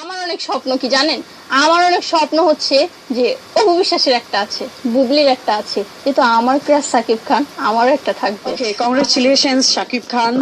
আমার অনেক স্বপ্ন কি জানেন? আমার অনেক স্বপ্ন হচ্ছে যে অপবিশ্বাসের একটা আছে বুবলির একটা আছে কিন্তু আমার ক্রাশ সাকিব খান আমারও একটা থাকবে। Okay congratulations Shakib Khan.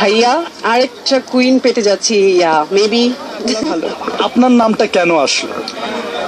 ভাইয়া আরেকটা কুইন পেতে যাচ্ছি ইয়া মেবি ভালো আপনার নামটা কেন আসলো?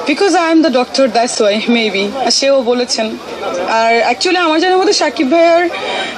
Because I am the doctor that's why maybe সেও বলেছেন। আর অ্যাকচুয়ালি আমার জানার মধ্যে সাকিব ভাইয়ার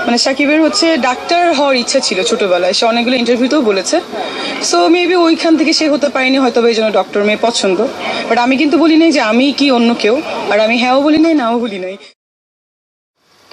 মানে সাকিবের হচ্ছে ডাক্তার হওয়ার ইচ্ছা ছিল ছোটবেলায়। সে অনেকগুলো ইন্টারভিউতেও বলেছে। সো মেবি ওইখান থেকে সে হতে পারেনি হয়তো এই জন্য ডক্টর মেয়ে পছন্দ। বাট আমি কিন্তু বলি নাই যে আমি কি অন্য কেউ। আর আমি হ্যাঁও বলি নাই, নাও বলি নাই।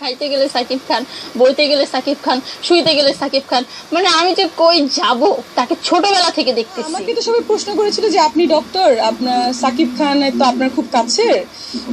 খাইতে গেলে সাকিব খান, বইতে গেলে সাকিব খান, শুইতে গেলে সাকিব খান মানে আমি যে কই যাব তাকে ছোটবেলা থেকে দেখতেছি। আমাকে তো সবাই প্রশ্ন করেছিল যে আপনি ডক্টর আপনার সাকিব খান তো আপনার খুব কাছের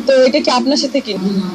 তো এটা কি আপনার সাথে কি?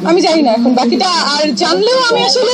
আমি জানি না এখন, বাকিটা আর জানলেও আমি আসলে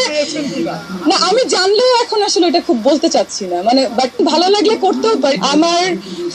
না, আমি জানলেও এখন আসলে এটা খুব বলতে চাচ্ছি না মানে বাট ভালো লাগলে করতেও পারি। আমার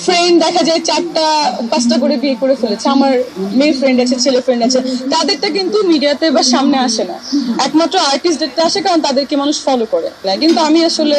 ফ্রেন্ড দেখা যায় চারটা, পাঁচটা করে বিয়ে করে ফেলেছে, আমার মেয়ে ফ্রেন্ড আছে, ছেলে ফ্রেন্ড আছে, তাদেরটা কিন্তু মিডিয়াতে বা সামনে আসে না। একমাত্র আর্টিস্ট দেখতে আসে কারণ তাদেরকে মানুষ ফলো করে কিন্তু আমি আসলে,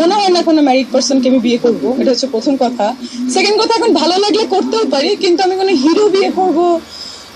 মনে হয় না কোনো ম্যারিড পার্সনকে আমি বিয়ে করব, এটা হচ্ছে প্রথম কথা। সেকেন্ড কথা, এখন ভালো লাগলে করতেও পারি, কিন্তু আমি কোনো হিরো বিয়ে করব,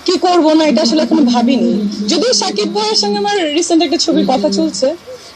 কি করব না, এটা আসলে এখনও ভাবিনি। যদিও সাকিব ভাইয়ের সঙ্গে আমার রিসেন্ট একটা ছবির কথা চলছে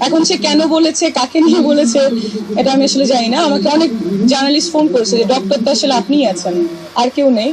এখন সে কেন বলেছে কাকে নিয়ে বলেছে এটা আমি আসলে জানি না। আমাকে অনেক জার্নালিস্ট ফোন করেছে যে ডক্টর তো আসলে আপনিই আছেন আর কেউ নেই।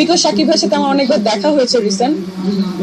বিকজ সাকিব ভাইয়ের সাথে আমার অনেকবার দেখা হয়েছে রিসেন্ট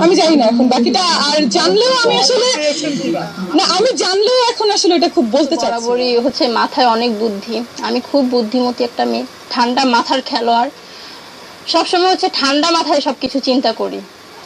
আমি জানি না এখন বাকিটা আর জানলেও আমি আসলে না আমি জানলেও এখন আসলে এটা খুব বলতে না। বরাবরই হচ্ছে মাথায় অনেক বুদ্ধি। আমি খুব বুদ্ধিমতী একটা মেয়ে ঠান্ডা মাথার খেলোয়াড়। সবসময় হচ্ছে ঠান্ডা মাথায় সবকিছু চিন্তা করি।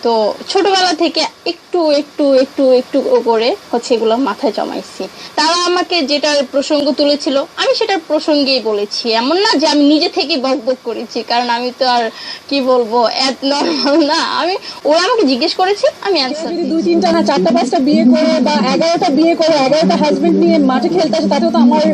তো ছোটবেলা থেকে একটু একটু একটু একটু করে হচ্ছে এগুলো মাথায় জমাইছি। তারা আমাকে যেটার প্রসঙ্গ তুলেছিল আমি সেটার প্রসঙ্গেই বলেছি। এমন না যে আমি নিজে থেকে বক বক করেছি কারণ আমি তো আর কি বলব এত নর্মাল না। আমি ওরা আমাকে জিজ্ঞেস করেছে আমি অ্যান্সার দুই তিনটা না চারটা পাঁচটা বিয়ে করে বা এগারোটা বিয়ে করে এগারোটা হাজবেন্ড নিয়ে মাঠে খেলতে আসে তাতেও তো আমার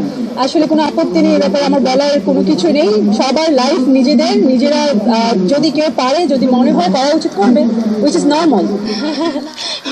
আসলে কোনো আপত্তি নেই ব্যাপারে আমার বলার কোনো কিছু নেই। সবার লাইফ নিজেদের নিজেরা যদি কেউ পারে যদি মনে হয় করা উচিত করবে। উইচ ইজ নর্মাল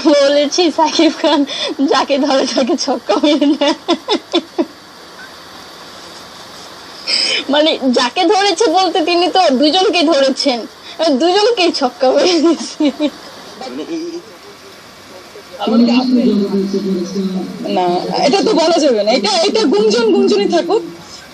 বলেছি সাকিব খান যাকে ধরে তাকে ছক্কা মেরে দেয়। মানে যাকে ধরেছে বলতে তিনি তো দুজনকে ধরেছেন। দুজনকেই ছক্কা মেরে না এটা তো বলা যাবে না। এটা এটা গুঞ্জন গুঞ্জনই থাকুক।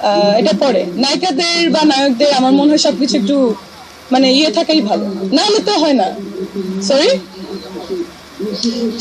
আহ, এটা পরে। নায়িকাদের বা নায়কদের আমার মনে হয় সবকিছু একটু মানে ইয়ে থাকাই ভালো। না হলে তো হয় না। সরি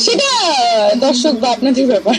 সেটা, দর্শক বা আপনাদের ব্যাপার।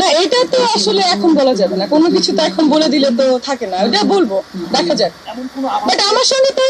না, এটা তো আসলে এখন বলা যাবে না। কোনো কিছু তো এখন বলে দিলে তো থাকে না। ওটা বলব। দেখা যাক। বাট আমার সঙ্গে তো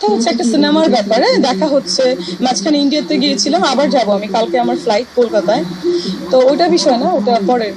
কথা হচ্ছে একটা সিনেমার ব্যাপারে। দেখা হচ্ছে। মাঝখানে ইন্ডিয়াতে গিয়েছিলাম আবার যাব আমি। কালকে আমার ফ্লাইট কলকাতায়। তো ওটা বিষয় না ওটা পরে।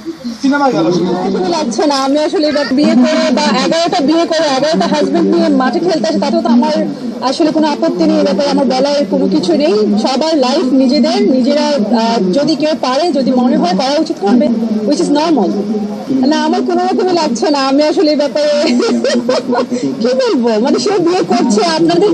লাগছে না। আমি আসলে এবার বিয়ে করে বা এগারোটা বিয়ে করে এগারোটা হাজবেন্ড নিয়ে মাঠে খেলতে আসে তাতেও তো আমার আসলে কোনো আপত্তি নেই। ব্যাপারে আমার বলার কোনো কিছু নেই। সবার লাইফ নিজেদের নিজেরা যদি কেউ পারে যদি মনে হয় করা উচিত করবে উইচ ইজ নর্মাল না আমার কোনো রকমই লাগছে না। আমি আসলে এই ব্যাপারে কি বলব? মানে সে বিয়ে করছে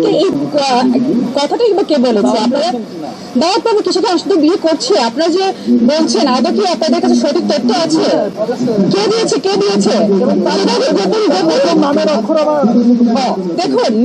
আপনাদেরকে এই কথাটাই বা কে বলেছে? আপনারা দাওয়াত কিছু কারণ শুধু বিয়ে করছে। আপনারা যে বলছেন আদৌ কি আপনাদের কাছে সঠিক তথ্য আছে? কে দিয়েছে? কে দিয়েছে?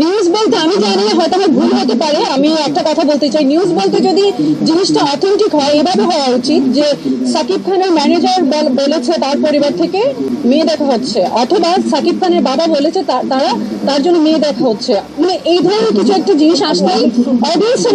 নিউজ বলতে আমি জানি হয়তো আমার ভুল হতে পারে। আমি একটা কথা বলতে চাই। নিউজ বলতে যদি জিনিসটা অথেন্টিক হয়, এভাবে হওয়া উচিত যে সাকিব খানের ম্যানেজার বলেছে তার পরিবার থেকে, মেয়ে দেখা হচ্ছে। অথবা সাকিব খানের বাবা বলেছে তারা তার জন্য মেয়ে দেখা হচ্ছে। মানে এই ধরনের কিছু একটা জিনিস আসলেই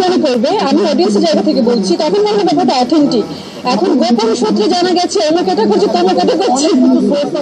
মনে করবে, আমি অডিয়েন্সের জায়গা থেকে বলছি, তখন মনে হবে ব্যাপারটা অথেন্টিক এখন গোপন সূত্রে জানা গেছে এটা করছে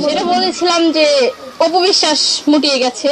সেটা বলেছিলাম যে অপবিশ্বাস মুটিয়ে গেছে,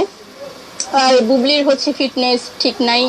আর বুবলির হচ্ছে ফিটনেস ঠিক নাই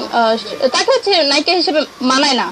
তাকে হচ্ছে নায়িকা হিসেবে মানায় না।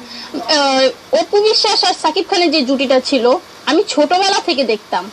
অপু বিশ্বাস আর সাকিব খানের যে জুটিটা ছিল আমি ছোটবেলা থেকে দেখতাম।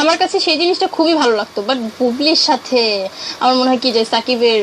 আমার কাছে সেই জিনিসটা খুবই ভালো লাগতো। বাট বুবলির সাথে আমার মনে হয় কি যে সাকিবের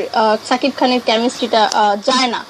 সাকিব খানের কেমিস্ট্রিটা যায় না।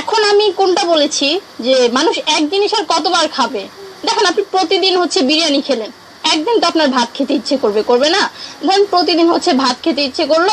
এখন আমি কোনটা বলেছি যে মানুষ এক জিনিস আর কতবার খাবে? দেখেন আপনি প্রতিদিন হচ্ছে বিরিয়ানি খেলেন। একদিন তো আপনার ভাত খেতে ইচ্ছে করবে করবে না? ধরেন প্রতিদিন হচ্ছে ভাত খেতে ইচ্ছে করল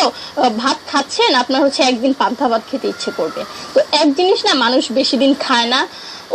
ভাত খাচ্ছেন, আপনার হচ্ছে একদিন পান্তা ভাত খেতে ইচ্ছে করবে। তো এক জিনিস না, মানুষ বেশি দিন খায় না।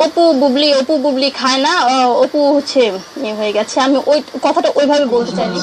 অপু বুবলি অপু বুবলি খায় না অপু হচ্ছে ইয়ে হয়ে গেছে। আমি ওই কথাটা ওইভাবে বলতে চাইনি।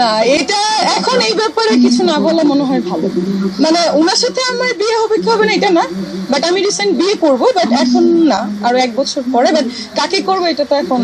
না, এটা এখন এই ব্যাপারে কিছু না বলা মনে হয় ভালো। মানে ওনার সাথে আমার বিয়ে হবে কি হবে না, এটা না। বাট আমি রিসেন্ট বিয়ে করব বাট এখন না, আরও এক বছর পরে। বাট কাকে করব, এটা তো এখন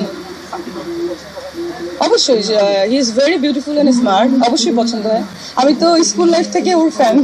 অবশ্যই he is very beautiful and smart অবশ্যই পছন্দ হয়। আমি তো স্কুল লাইফ থেকে ওর ফ্যান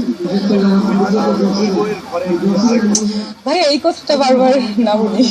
ভাই এই কথাটা বারবার না বলি।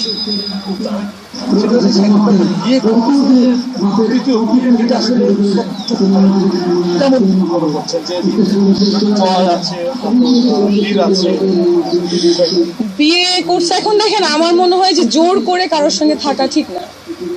বিয়ে করছে এখন দেখেন আমার মনে হয় যে জোর করে কারোর সঙ্গে থাকা ঠিক না।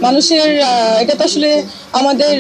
মানুষের এটা তো আসলে আমাদের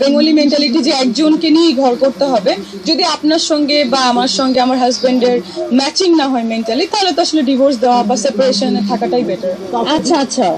বেঙ্গলি মেন্টালিটি যে একজনকে নিয়েই ঘর করতে হবে যদি আপনার সঙ্গে বা আমার সঙ্গে আমার হাজবেন্ডের ম্যাচিং না হয় মেন্টালি তাহলে তো আসলে ডিভোর্স দেওয়া বা সেপারেশনে থাকাটাই বেটার আচ্ছা আচ্ছা।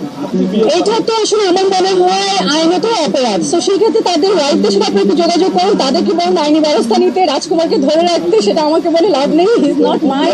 এটা তো আসলে আমার মনে হয় আইনত অপরাধ। তো সেই ক্ষেত্রে তাদের ওয়াইফদের সাথে আপনি একটু যোগাযোগ করুন। তাদেরকে বলুন আইনি ব্যবস্থা নিতে রাজকুমারকে ধরে রাখতে সেটা আমাকে বলে লাভ নেই। ইজ নট মাই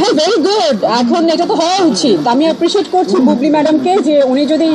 হ্যাঁ ভেরি গুড এখন এটা তো হওয়া উচিত। আমি অ্যাপ্রিসিয়েট করছি বুবলি ম্যাডামকে যে উনি যদি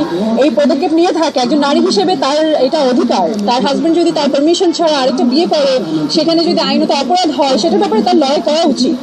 এই পদক্ষেপ নিয়ে থাকে, একজন নারী হিসেবে তার এটা অধিকার। তার হাজবেন্ড যদি তার পারমিশন ছাড়া আরেকটা বিয়ে করে, সেখানে যদি আইনত অপরাধ হয়, সেটার ব্যাপারে তার লড়াই করা উচিত।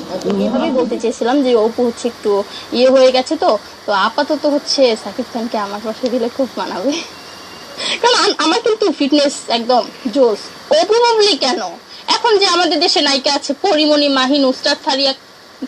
এভাবেই বলতে চেয়েছিলাম যে, অপু হচ্ছে একটু ইয়ে হয়ে গেছে তো তো আপাতত হচ্ছে সাকিব খানকে আমার পাশে দিলে খুব মানাবে। কারণ আমার কিন্তু ফিটনেস একদম জোস। অপু কেন? এখন যে আমাদের দেশে নায়িকা আছে, পরিমণি মাহি নুসরাত ফারিয়া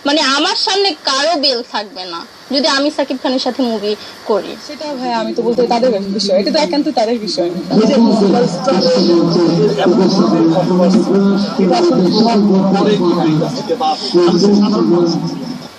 মানে আমার সামনে কারও বেল থাকবে না যদি আমি সাকিব খানের সাথে মুভি করি। সেটা ভাই আমি তো বলতে তাদের বিষয় এটা তো একান্ত তাদের বিষয়। এটা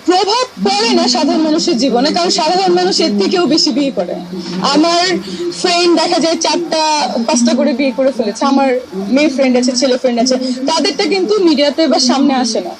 প্রভাব পড়ে না সাধারণ মানুষের জীবনে? কারণ সাধারণ মানুষ এর থেকেও বেশি বিয়ে করে। আমার ফ্রেন্ড দেখা যায় চারটা, পাঁচটা করে বিয়ে করে ফেলেছে। আমার মেয়ে ফ্রেন্ড আছে, ছেলে ফ্রেন্ড আছে। তাদেরটা কিন্তু মিডিয়াতে বা সামনে আসে না।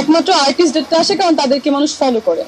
একমাত্র আর্টিস্টদেরটা আসে কারণ তাদেরকে মানুষ ফলো করে।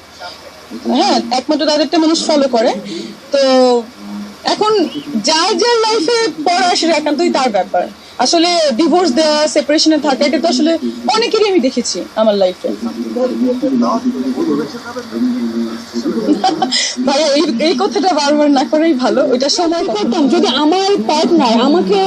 হ্যাঁ একমাত্র তাদেরটা মানুষ ফলো করে। তো এখন যার যার লাইফে পড়া সেটা একান্তই তার ব্যাপার। আসলে ডিভোর্স দেওয়া সেপারেশনে থাকা, এটা তো আসলে অনেকেরই আমি দেখেছি আমার লাইফে ভাইয়া, এই কথাটা বারবার না করেই ভালো, ওইটা সময় করতাম যদি আমার পার্টনার আমাকে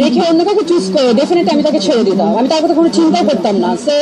রেখে অন্য কাউকে চুজ করে ডেফিনেটলি আমি তাকে ছেড়ে দিতাম। আমি তার কথা কোনো চিন্তা করতাম না। সো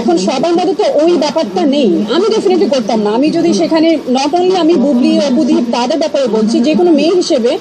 এখন সবার মধ্যে তো ওই ব্যাপারটা নেই। আমি ডেফিনেটলি করতাম না। আমি যদি সেখানে নট অনলি আমি বুবলি, অপুদীপ তাদের ব্যাপারে বলছি, যে কোনো মেয়ে হিসেবে,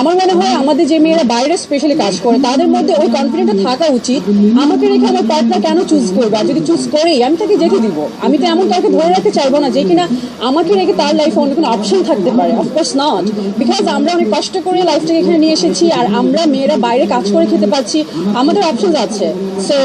আমার মনে হয় আমাদের যে মেয়েরা বাইরে স্পেশালি কাজ করে তাদের মধ্যে ওই কনফিডেন্টটা থাকা উচিত। আমাকে রেখে আমার পার্টনার কেন চুজ করবে? আর যদি চুজ করেই আমি তাকে যেতে দিব। আমি তো এমন কাউকে ধরে রাখতে চাইব না যে কিনা আমাকে রেখে তার লাইফে অন্য কোনো অপশন থাকতে পারে। অফকোর্স নট বিকজ আমরা অনেক কষ্ট করে লাইফটাকে এখানে নিয়ে এসেছি আর আমরা মেয়েরা বাইরে কাজ করে খেতে পারছি আমাদের অপশন আছে। সো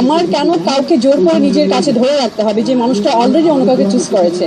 আমার কেন কাউকে জোর করে নিজের কাছে ধরে রাখতে হবে যে মানুষটা অলরেডি অন্য কাউকে চুজ করেছে?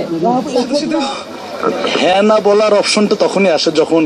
হ্যাঁ না বলার অপশনটা তখনই আসে যখন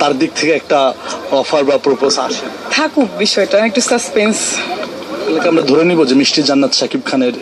তার দিক থেকে একটা অফার বা প্রপোজ আসে। থাকুক বিষয়টা একটু সাসপেন্স আমরা ধরে নিব যে মিষ্টি জান্নাত শাকিব খানের।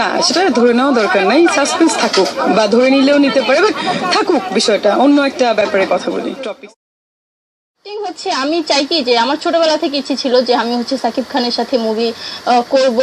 না সেটা ধরে নেওয়া দরকার নাই সাসপেন্স থাকুক বা ধরে নিলেও নিতে পারে বাট থাকুক বিষয়টা অন্য একটা ব্যাপারে কথা বলি টপিক হচ্ছে আমি চাই কি যে আমার ছোটবেলা থেকে ইচ্ছে ছিল যে আমি হচ্ছে সাকিব খানের সাথে মুভি করব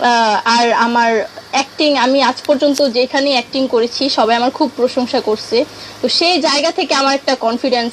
আহ, আর আমার অ্যাক্টিং আমি আজ পর্যন্ত যেখানে অ্যাক্টিং করেছি, সবাই আমার খুব প্রশংসা করছে। তো সেই জায়গা থেকে আমার একটা কনফিডেন্স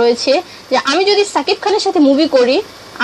রয়েছে যে আমি যদি সাকিব খানের সাথে মুভি করি,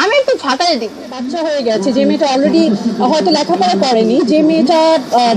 আমি একটু ফাটাই দিব। বাচ্চা হয়ে গেছে, যে মেয়েটা অলরেডি হয়তো লেখাপড়া করেনি, যে মেয়েটা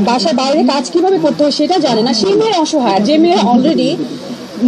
বাসার বাইরে কাজ কীভাবে করতে হয় সেটা জানে না সেই মেয়ে অসহায় যে মেয়ে অলরেডি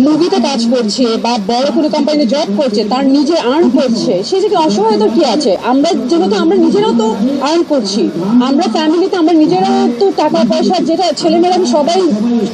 মুভিতে কাজ করছে বা বড় কোনো কোম্পানিতে জব করছে, তার নিজে আর্ন করছে, সে যে অসহায়তা কি আছে? আমরা যেহেতু আমরা নিজেরাও তো আর্ন করছি, আমরা ফ্যামিলিতে আমরা নিজেরাও তো টাকা পয়সা যেটা ছেলেমেয়েরা সবাই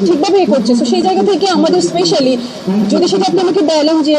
ঠিকভাবে করছে, তো সেই জায়গা থেকে আমাদের স্পেশালি যদি সেটা আপনি আমাকে বলেন যে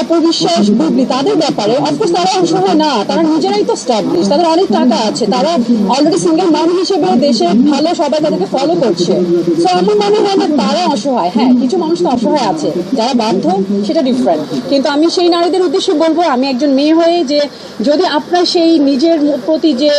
অপবিশ্বাস বুবলি তাদের ব্যাপারে অফকোর্স তারা অসহায় না, তারা নিজেরাই তো স্টাবলিশ তাদের অনেক টাকা আছে, তারা অলরেডি সিঙ্গেল ম্যান হিসেবে দেশে ভালো সবাই তাদেরকে ফলো করছে, তো আমার মনে হয় না তারা অসহায় হ্যাঁ কিছু মানুষ তো অসহায় আছে, যারা বাধ্য, সেটা ডিফারেন্ট কিন্তু আমি সেই নারীদের উদ্দেশ্যে বলব, আমি একজন মেয়ে হয়ে যে যদি আপনার সেই নিজের প্রতি যে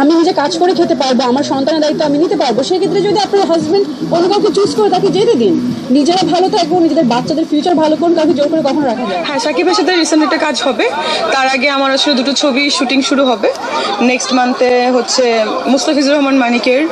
আমি নিজে কাজ করে খেতে পারব, আমার সন্তানের দায়িত্ব আমি নিতে পারব। সেক্ষেত্রে যদি আপনার হাজবেন্ড অন্য কাউকে চুজ করে তাকে যেতে দিন, নিজেরা ভালো থাকব, নিজেদের বাচ্চাদের ফিউচার ভালো করুন, কাউকে জোর করে কখনো রাখা যায় হ্যাঁ সাকিবের সাথে রিসেন্ট একটা কাজ হবে। তার আগে আমার আসলে দুটো ছবি শুটিং শুরু হবে। নেক্সট মান্থে হচ্ছে মুস্তাফিজুর রহমান মানিকের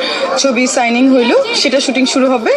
ছবি সাইনিং হইল, সেটা শুটিং শুরু হবে।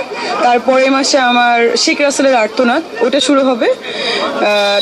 তারপরে মাসে আমার শেখ রাসেলের আর্তনাথ ওটা শুরু হবে।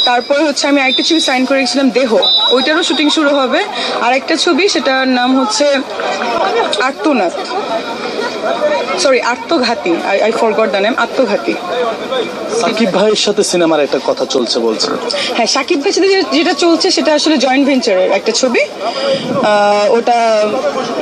তারপরে হচ্ছে আমি আরেকটা ছবি সাইন করে গেছিলাম দেহ, ওইটারও শুটিং শুরু হবে। আরেকটা ছবি, সেটার নাম হচ্ছে আর্তনাথ সরি আত্মঘাতী I I forgot the name আত্মঘাতী সাকিব ভাইয়ের সাথে সিনেমার একটা কথা চলছে বলছে। হ্যাঁ সাকিব ভাইয়ের সাথে যেটা চলছে সেটা আসলে জয়েন্ট ভেঞ্চারের একটা ছবি। ওটা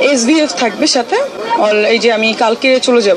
এসভিএফ থাকবে সাথে। অল এই যে আমি কালকে চলে যাব।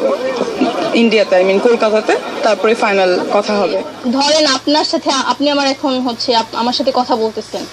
ইন্ডিয়াতে আই মিন কলকাতাতে। তারপরে ফাইনাল কথা হবে। ধরেন আপনার সাথে আপনি আমার এখন হচ্ছে আপ- আমার সাথে কথা বলতেছেন।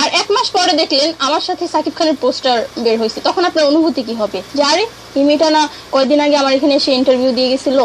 আর এক মাস পরে দেখলেন আমার সাথে সাকিব খানের পোস্টার বের হয়েছে। তখন আপনার অনুভূতি কি হবে? যে আরে এই মেয়েটা না কয়েকদিন আগে আমার এখানে এসে ইন্টারভিউ দিয়ে গেছিল।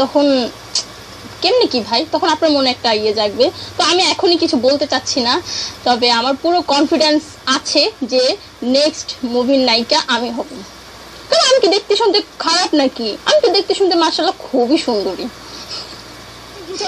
তখন কেমনি কি ভাই? তখন আপনার মনে একটা ইয়ে জাগবে। তো আমি এখনই কিছু বলতে চাচ্ছি না। তবে আমার পুরো কনফিডেন্স আছে যে নেক্সট মুভির নায়িকা আমি হব। কারণ আমি কি দেখতে শুনতে খারাপ নাকি? আমি তো দেখতে শুনতে মার্শাল্লাহ খুবই সুন্দরী।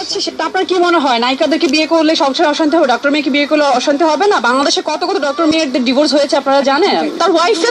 হচ্ছে সেটা আপনার কি মনে হয়? নায়িকাদেরকে বিয়ে করলে সংসারে অশান্তি হবে? ডক্টর মেয়েকে বিয়ে করলে অশান্তি হবে না? বাংলাদেশে কত কত ডক্টর ডিভোর্স হয়েছে আপনারা জানেন? তার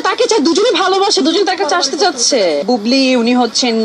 তাকে চায় দুজনে ভালোবাসে দুজনে তাকে চাষতে চাচ্ছে। বুবলি, উনি হচ্ছেন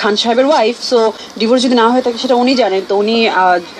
খান সাহেবের ওয়াইফ সো ডিভোর্স যদি না হয়ে থাকে সেটা উনি জানেন। তো উনি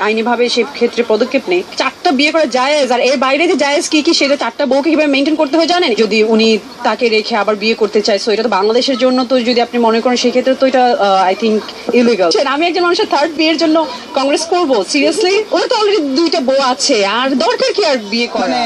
আইনি ভাবে সে ক্ষেত্রে পদক্ষেপ নেই চারটা বিয়ে করা জায়েজ আর এর বাইরে যে জায়েজ কি কি সেটা চারটা বউকে কীভাবে মেনটেন করতে হয় জানেন? যদি উনি তাকে রেখে আবার বিয়ে করতে চায় সো এটা তো বাংলাদেশের জন্য তো যদি আপনি মনে করেন সেক্ষেত্রে তো এটা আই থিঙ্ক ইলিগাল আমি একজন মানুষের থার্ড বিয়ের জন্য কংগ্রেস করব সিরিয়াসলি ওরা তো অলরেডি দুইটা বউ আছে আর দরকার কি আর বিয়ে করা মানে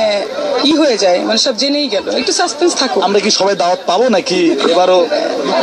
ই হয়ে যায় মানে সব জেনেই গেল। একটু সাসপেন্স থাকুক। আমরা কি সবাই দাওয়াত পাবো নাকি এবারও?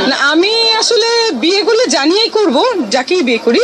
না আমি আসলে বিয়ে করলে জানিয়েই করব যাকেই বিয়ে করি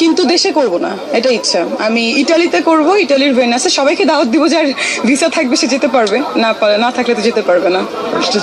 কিন্তু দেশে করব না এটা ইচ্ছা। আমি ইটালিতে করব ইটালির ভেনাসে সবাইকে দাওয়াত দিব যার ভিসা থাকবে সে যেতে পারবে। না পারে- না থাকলে তো যেতে পারবে না।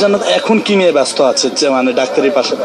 জান্নাত এখন কি নিয়ে ব্যস্ত আছে যে মানে ডাক্তারের পাশে?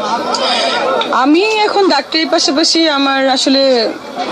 আমি এখন ডাক্তারের পাশাপাশি আমার আসলে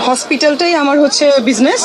হসপিটালটাই আমার হচ্ছে বিজনেস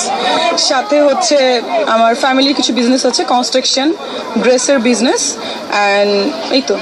সাথে হচ্ছে আমার ফ্যামিলির কিছু বিজনেস আছে কনস্ট্রাকশন ড্রেসের বিজনেস অ্যান্ড এই তো।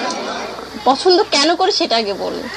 পছন্দ কেন করে সেটা আগে বলুন।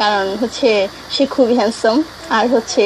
কারণ হচ্ছে সে খুবই হ্যান্ডসাম আর হচ্ছে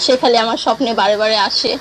সে খালি আমার স্বপ্নে বারে বারে আসে।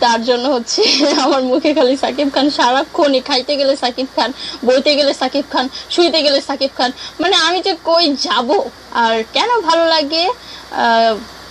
তার জন্য হচ্ছে আমার মুখে খালি সাকিব খান, সারাক্ষণই খাইতে গেলে সাকিব খান, বইতে গেলে সাকিব খান, শুইতে গেলে সাকিব খান। মানে আমি যে কই যাব? আর কেন ভালো লাগে?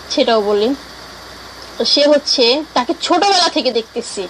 সেটাও বলি। সে হচ্ছে তাকে ছোটবেলা থেকে দেখতেছি।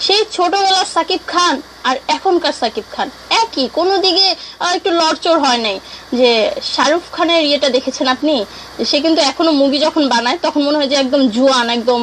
সেই ছোটবেলার সাকিব খান আর এখনকার সাকিব খান। একই কোনো দিকে একটু লড়চড় হয় নাই। যে শাহরুখ খানের ইয়েটা দেখেছেন আপনি? সে কিন্তু এখনও মুভি যখন বানায়, তখন মনে হয় যে একদম জুয়ান, একদম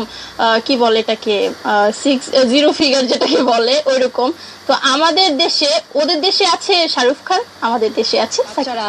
কি বলে এটাকে সিক্স জিরো ফিগার যেটাকে বলে, ওইরকম। তো আমাদের দেশে ওদের দেশে আছে শাহরুখ খান আমাদের দেশে আছে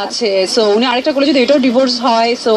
আছে। সো উনি আরেকটা করলে যদি এটাও ডিভোর্স হয় সো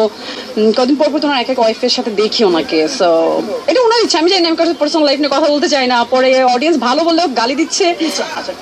কদিন পর পর তোমার এক এক ওয়াইফের সাথে দেখি ওনাকে। সো এটা ওনার ইচ্ছা। আমি জানি আমি কারোর পার্সোনাল লাইফ নিয়ে কথা বলতে চাই না। পরে অডিয়েন্স ভালো বললেও গালি দিচ্ছে। আচ্ছা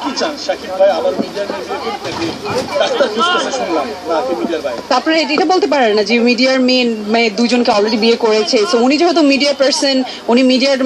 তারপরে এটা এটা বলতে পারেন না যে মিডিয়ার মেন মানে দুজনকে অলরেডি বিয়ে করেছে। সো উনি যেহেতু মিডিয়া পার্সন উনি মিডিয়ার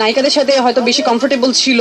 নায়িকাদের সাথে হয়তো বেশি কমফোর্টেবল ছিল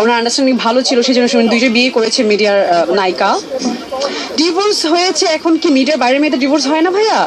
ওনার আন্ডারস্ট্যান্ডিং ভালো ছিল সেই জন্য উনি দুইজন বিয়ে করেছে মিডিয়ার নায়িকা। ডিভোর্স হয়েছে এখন কি মিডিয়ার বাইরে? মেয়েদের ডিভোর্স হয় না ভাইয়া?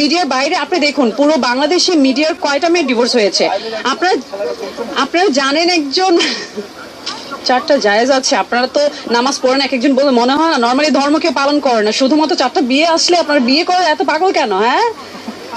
মিডিয়ার বাইরে, আপনি দেখুন, পুরো বাংলাদেশে মিডিয়ার কয়টা মেয়ে ডিভোর্স হয়েছে? আপনারা আপনারা জানেন একজন? চারটা জায়েজ আছে। আপনারা তো নামাজ পড়েন, এক একজন বলে মনে হয় না নর্মালি ধর্মকে পালন করে না। শুধুমাত্র চারটা বিয়ে আসলে আপনারা বিয়ে করে এত পাগল কেন হ্যাঁ?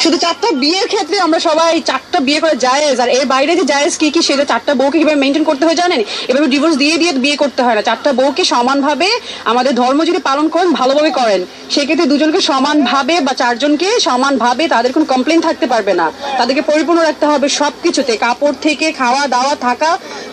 শুধু চারটা বিয়ের ক্ষেত্রে আমরা সবাই চারটা বিয়ে করে জায়েজ আর এর বাইরে যে জায়েজ কি কি সেটা চারটা বউকে কীভাবে মেনটেন করতে হয় জানেন? এভাবে ডিভোর্স দিয়ে দিয়ে বিয়ে করতে হয় না। চারটা বউকে সমানভাবে আমাদের ধর্ম যদি পালন করেন ভালোভাবে করেন সেক্ষেত্রে দুজনকে সমানভাবে বা চারজনকে সমানভাবে তাদের কোনো কমপ্লেন থাকতে পারবে না। তাদেরকে পরিপূর্ণ রাখতে হবে সব কিছুতে কাপড় থেকে খাওয়া দাওয়া থাকা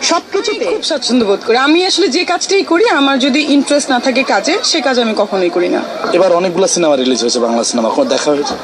সবকিছুতে। খুব স্বাচ্ছন্দ্য বোধ করি। আমি আসলে যে কাজটাই করি আমার যদি ইন্টারেস্ট না থাকে কাজে সে কাজ আমি কখনোই করি না। এবার অনেকগুলো সিনেমা রিলিজ হয়েছে বাংলা সিনেমা দেখা হয়েছে?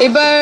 এবার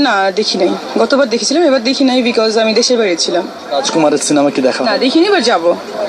না দেখি নাই। গতবার দেখেছিলাম এবার দেখি নাই বিকজ আমি দেশের বাইরে ছিলাম। রাজকুমারের সিনেমা কি দেখা না দেখিনি এবার যাব।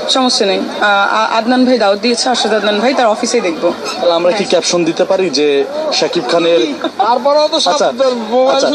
সমস্যা নেই। আ- আদনান ভাই দাওয়াত দিয়েছে আরশাদ আদনান ভাই তার অফিসে দেখব। তাহলে আমরা কি ক্যাপশন দিতে পারি যে শাকিব খানের তারপরেও তো আচ্ছা মোবাইল আচ্ছা,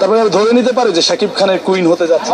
তারপরে আমরা ধরে নিতে পারি যে শাকিব খানের কুইন হতে যাচ্ছে।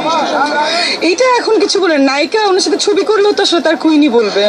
এইটা এখন কিছু বলে নায়িকা ওনার সাথে ছবি করলেও তো আসলে তার কুইনি বলবে।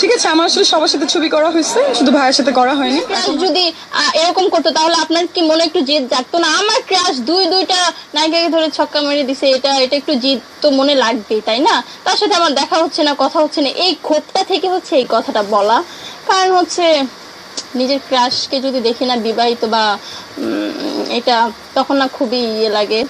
ঠিক আছে আমার আসলে সবার সাথে ছবি করা হয়েছে শুধু ভাইয়ের সাথে করা হয়নি। যদি আহ, এরকম করতো তাহলে আপনার কি মনে একটু জেদ জিদ জাগতো না, আমার ক্রাশ দুই, দুইটা নায়িকাকে ধরে ছক্কা মেরে দিছে, এটা এটা একটু জিদ তো মনে লাগবেই, তাই না? তার সাথে আমার দেখা হচ্ছে না, কথা হচ্ছে না, এই ক্ষোভটা থেকে হচ্ছে এই কথাটা বলা। কারণ হচ্ছে নিজের ক্রাশকে যদি দেখি না বিবাহিত বা এটা তখন না খুবই ইয়ে লাগে।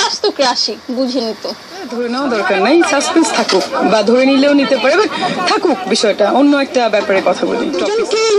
ক্রাশ তো ক্রাশই বুঝিনি তো ধরে নেওয়া দরকার নাই সাসপেন্স থাকুক বা ধরে নিলেও নিতে পারে বাট থাকুক বিষয়টা অন্য একটা ব্যাপারে কথা বলি।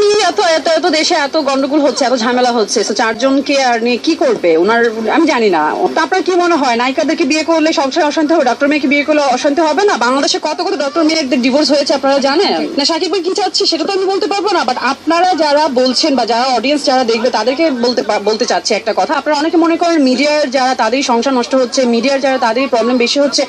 নিয়ে এত এত এত দেশে এত গন্ডগোল হচ্ছে এত ঝামেলা হচ্ছে তো চারজনকে আর নিয়ে কি করবে? ওনার আমি জানি না। তো আপনার কি মনে হয়? নায়িকাদেরকে বিয়ে করলে সংসারে অশান্তি হবে ডক্টর মেয়েকে বিয়ে করলে অশান্তি হবে না? বাংলাদেশে কত কত ডক্টর মেয়েদের ডিভোর্স হয়েছে আপনারা জানেন? না সাকিব ভাই কি চাচ্ছি সেটা তো আমি বলতে পারব না বাট আপনারা যারা বলছেন বা যারা অডিয়েন্স যারা দেখবে তাদেরকে বলতে বলতে চাচ্ছি একটা কথা। আপনারা অনেকে মনে করেন মিডিয়ার যারা তাদেরই সংসার নষ্ট হচ্ছে, মিডিয়ার যারা, তাদেরই প্রবলেম বেশি হচ্ছে।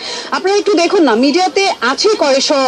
আপনারা একটু দেখুন না, মিডিয়াতে আছে কয়েকশো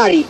নারী।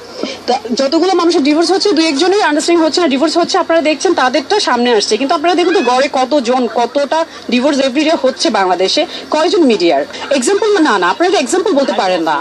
যতগুলো মানুষের ডিভোর্স হচ্ছে দু একজনের আন্ডারস্ট্যান্ডিং হচ্ছে না ডিভোর্স হচ্ছে, আপনারা দেখছেন, তাদেরটা সামনে আসছে। কিন্তু আপনারা দেখুন তো, গড়ে কতজন, কতটা ডিভোর্স এভরিডে হচ্ছে বাংলাদেশে, কয়জন মিডিয়ার? এক্সাম্পল না না, আপনারা এক্সাম্পল বলতে পারেন না।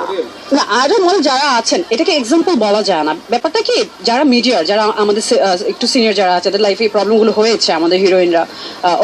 না আরও মনে যারা আছেন এটাকে এক্সাম্পল বলা যায় না। ব্যাপারটা কি যারা মিডিয়ার যারা আমাদের একটু সিনিয়র যারা আছে তাদের লাইফে এই প্রবলেমগুলো হয়েছে আমাদের হিরোইনরা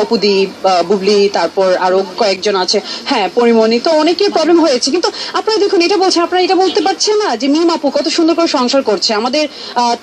অপুদীপ আহ, বুবলি তারপর আরও কয়েকজন আছে। হ্যাঁ পরিমণি তো অনেকের প্রবলেম হয়েছে। কিন্তু আপনারা দেখুন এটা বলছে আপনারা এটা বলতে পারছেন না যে মিম আপু কত সুন্দর করে সংসার করছে। আমাদের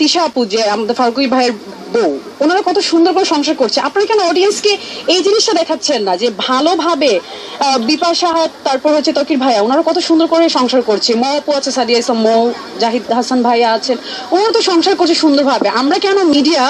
তিশা আপু যে আমাদের ফারুকি ভাইয়ের বউ ওনারা কত সুন্দর করে সংসার করছে। আপনারা কেন অডিয়েন্সকে এই জিনিসটা দেখাচ্ছেন না যে ভালোভাবে আহ, বিপাশা তারপর হচ্ছে তকির ভাইয়া। ওনারা কত সুন্দর করে সংসার করছে। মৌ আপু আছে সাদিয়া ইসলাম মৌ জাহিদ হাসান ভাইয়া আছেন। ওনারা তো সংসার করছে সুন্দরভাবে। আমরা কেন মিডিয়া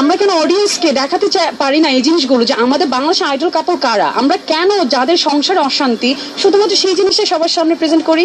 আমরা কেন অডিয়েন্সকে দেখাতে পারি না এই জিনিসগুলো যে আমাদের বাংলাদেশে আইডল কাপড় কারা? আমরা কেন যাদের সংসারে অশান্তি শুধুমাত্র সেই জিনিসটা সবার সামনে প্রেজেন্ট করি?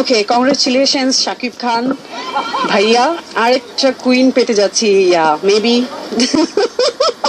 Okay congratulation Shakib Khan. ভাইয়া আরেকটা কুইন পেতে যাচ্ছি ইয়া মেবি